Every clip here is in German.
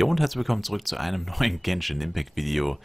Jo und herzlich willkommen zurück zu einem neuen Genshin Impact Video.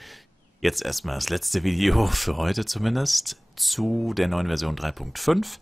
Jetzt erstmal das letzte Video für heute zumindest zu der neuen Version 3.5.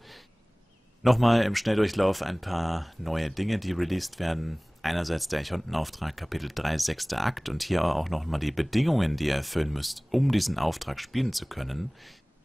Nochmal im Schnelldurchlauf ein paar neue Dinge, die released werden. Einerseits der Eichhontenauftrag Kapitel 3, 6. Akt und hier auch nochmal die Bedingungen, die ihr erfüllen müsst, um diesen Auftrag spielen zu können.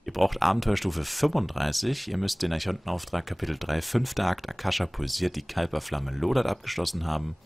Ihr braucht Abenteuerstufe 35. Ihr müsst den Eichhontenauftrag Kapitel 3, 5. Akt Akasha pulsiert, die Kalperflamme lodert abgeschlossen haben.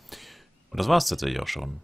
Und das war es tatsächlich auch schon.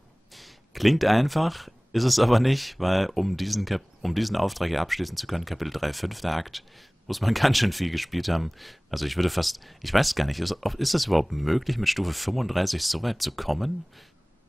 Klingt einfach, ist es aber nicht, weil um diesen, Kap um diesen Auftrag hier abschließen zu können, Kapitel 3, 5. Akt, muss man ganz schön viel gespielt haben. Also ich würde fast, ich weiß gar nicht, ist, ist es überhaupt möglich, mit Stufe 35 so weit zu kommen?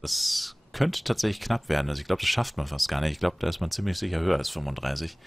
Das könnte tatsächlich knapp werden. Also ich glaube, das schafft man fast gar nicht. Ich glaube, da ist man ziemlich sicher höher als 35.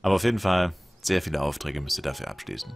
Aber auf jeden Fall, sehr viele Aufträge müsst ihr dafür abschließen.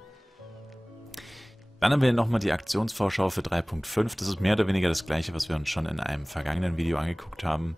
Dann haben wir nochmal die Aktionsvorschau für 3.5. Das ist mehr oder weniger das gleiche, was wir uns schon in einem vergangenen Video angeguckt haben.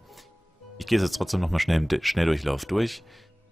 Ich gehe es jetzt trotzdem nochmal schnell im Schnelldurchlauf durch.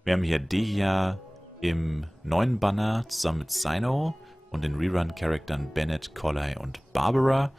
Wir haben hier Dehia im neuen Banner zusammen mit Sino und den Rerun-Charaktern Bennett, Collei und Barbara.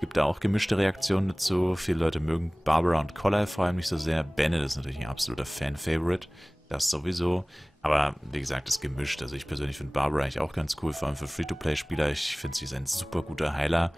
Gibt da auch gemischte Reaktionen dazu. Viele Leute mögen Barbara und Collei vor allem nicht so sehr. Bennett ist natürlich ein absoluter Fan-Favorite. Das sowieso. Aber wie gesagt, ist gemischt. Also ich persönlich finde Barbara eigentlich auch ganz cool, vor allem für Free-to-Play-Spieler. Ich finde, sie ist ein super guter Heiler.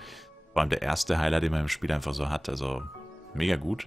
Vor allem der erste Heiler, den man im Spiel einfach so hat. Also mega gut.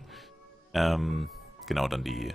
Ähm, genau, dann die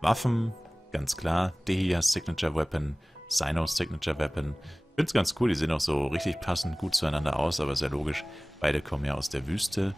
Waffen. Ganz klar. Dehias Signature Weapon, Sinos Signature Weapon. Ich finde es ganz cool, die sehen auch so richtig passend gut zueinander aus, aber sehr logisch. Beide kommen ja aus der Wüste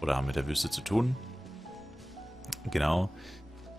oder haben mit der Wüste zu tun. Genau.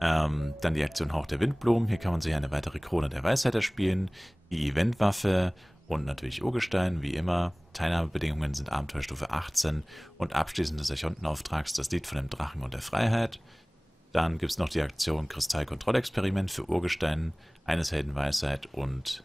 Ähm, dann die Aktion Hauch der Windblumen. Hier kann man sich eine weitere Krone der Weisheit erspielen. Die Eventwaffe und natürlich Urgestein, wie immer. Teilnahmebedingungen sind Abenteuerstufe 18 und abschließend des Archontenauftrags das Lied von dem Drachen und der Freiheit. Dann gibt es noch die Aktion Kristallkontrollexperiment für Urgestein, eines Helden Weisheit und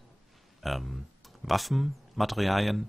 ähm, Waffenmaterialien.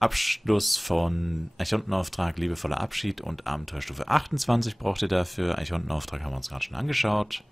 Abschluss von Eichhontenauftrag, liebevoller Abschied und Abenteuerstufe 28 braucht ihr dafür. Eichhontenauftrag haben wir uns gerade schon angeschaut.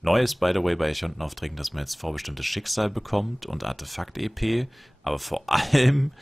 Neu ist, by the way, bei Eichhontenaufträgen, dass man jetzt vorbestimmtes Schicksal bekommt und Artefakt-EP, aber vor allem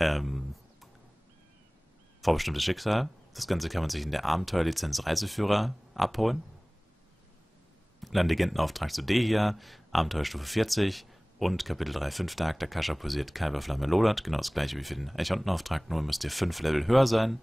ähm, vorbestimmtes Schicksal. Das Ganze kann man sich in der Abenteuerlizenz Reiseführer abholen. Dann Legendenauftrag zu D hier, Abenteuerstufe 40, und Kapitel 3, 5 Tag, der Kascha posiert Kalberflamme lodert. Genau das gleiche wie für den Eichhontenauftrag, nur müsst ihr 5 Level höher sein.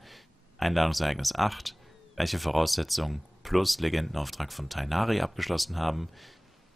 Einladungsereignis 8, gleiche Voraussetzung, plus Legendenauftrag von Tainari abgeschlossen haben.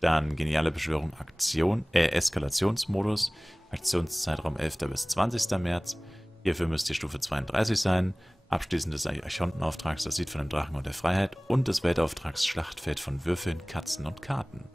Dann geniale Beschwörung Aktion, äh, Eskalationsmodus, Aktionszeitraum 11. bis 20. März. Hierfür müsst ihr Stufe 32 sein. Abschließend des Eichhontenauftrags, das Lied von dem Drachen und der Freiheit und des Weltauftrags Schlachtfeld von Würfeln, Katzen und Karten.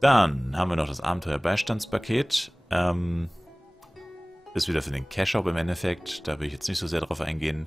Dann haben wir noch das Abenteuer-Beistandspaket. Ähm, ist wieder für den Cash-Shop im Endeffekt. Da will ich jetzt nicht so sehr drauf eingehen.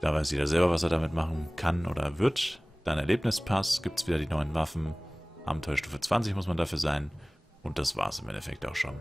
Da weiß jeder selber, was er damit machen kann oder wird. Dann Erlebnispass, gibt es wieder die neuen Waffen. Abenteuerstufe 20 muss man dafür sein. Und das war es im Endeffekt auch schon.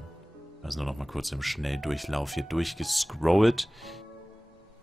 Also nur noch mal kurz im Schnelldurchlauf hier durchgescrollt.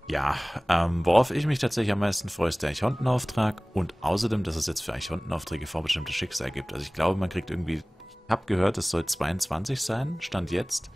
Ja, ähm, worauf ich mich tatsächlich am meisten freue, ist der Eichhontenauftrag und außerdem, dass es jetzt für Eichhontenaufträge vorbestimmte Schicksal gibt. Also ich glaube, man kriegt irgendwie, ich habe gehört, es soll 22 sein, Stand jetzt.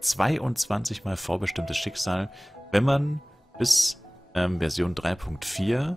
22 mal vorbestimmtes Schicksal, wenn man bis ähm, Version 3.4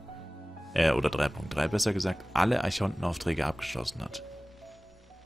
äh, oder 3.3 besser gesagt, alle Eichhontenaufträge abgeschlossen hat.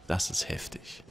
Das ist heftig.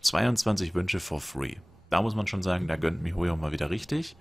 22 Wünsche for free. Da muss man schon sagen, da gönnt MiHoYo mal wieder richtig.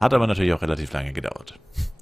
Hat aber natürlich auch relativ lange gedauert.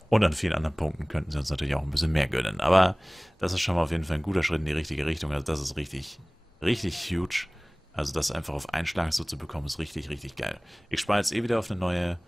Und an vielen anderen Punkten könnten sie uns natürlich auch ein bisschen mehr gönnen. Aber das ist schon mal auf jeden Fall ein guter Schritt in die richtige Richtung. Also das ist richtig, richtig huge. Also das einfach auf einen Schlag so zu bekommen, ist richtig, richtig geil. Ich spare jetzt eh wieder auf eine neue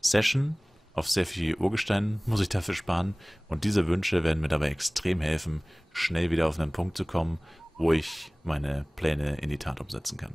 Session. Auf sehr viel Urgestein muss ich dafür sparen. Und diese Wünsche werden mir dabei extrem helfen, schnell wieder auf einen Punkt zu kommen, wo ich meine Pläne in die Tat umsetzen kann.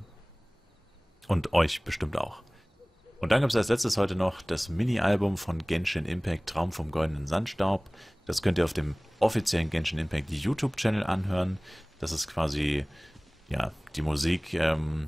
Und euch bestimmt auch. Und dann gibt es als letztes heute noch das Mini-Album von Genshin Impact Traum vom goldenen Sandstaub. Das könnt ihr auf dem offiziellen Genshin Impact YouTube-Channel anhören. Das ist quasi ja, die Musik ähm,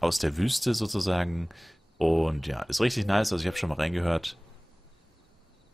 aus der Wüste sozusagen. Und ja, ist richtig nice. Also ich habe schon mal reingehört.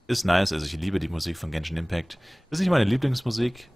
Ist nice. Also ich liebe die Musik von Genshin Impact. Ist nicht meine Lieblingsmusik.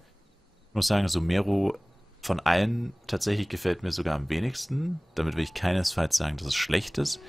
Ich muss sagen, Sumeru von allen tatsächlich gefällt mir sogar am wenigsten. Damit will ich keinesfalls sagen, dass es schlecht ist.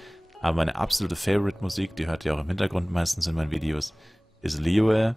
Aber meine absolute Favorite-Musik, die hört ihr auch im Hintergrund meistens in meinen Videos, ist Liyue,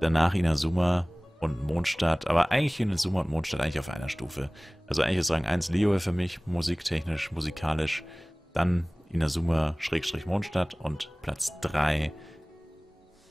danach Inazuma und Mondstadt. Aber eigentlich Inazuma und Mondstadt eigentlich auf einer Stufe. Also eigentlich ist Rang 1 Liyue für mich, musiktechnisch, musikalisch. Dann Inazuma, Schrägstrich Mondstadt und Platz 3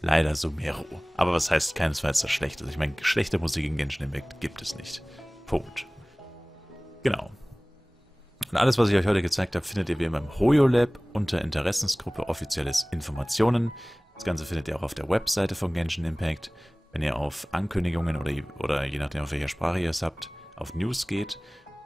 leider Sumeru. Aber was heißt keinesfalls das Schlechte? Ich meine, schlechte Musik in Genshin Impact gibt es nicht. Punkt. Genau. Und alles, was ich euch heute gezeigt habe, findet ihr wie immer im Hoyo Lab unter Interessensgruppe Offizielles Informationen. Das Ganze findet ihr auch auf der Webseite von Genshin Impact. Wenn ihr auf Ankündigungen oder, oder je nachdem auf welcher Sprache ihr es habt, auf News geht.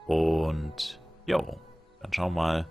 Und jo, dann schauen wir mal,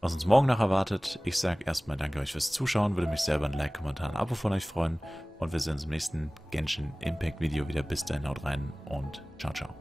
was uns morgen noch erwartet. Ich sage erstmal danke euch fürs Zuschauen, würde mich selber ein Like, Kommentar, ein Abo von euch freuen. Und wir sehen uns im nächsten Genshin Impact Video wieder. Bis dahin, haut rein und ciao, ciao.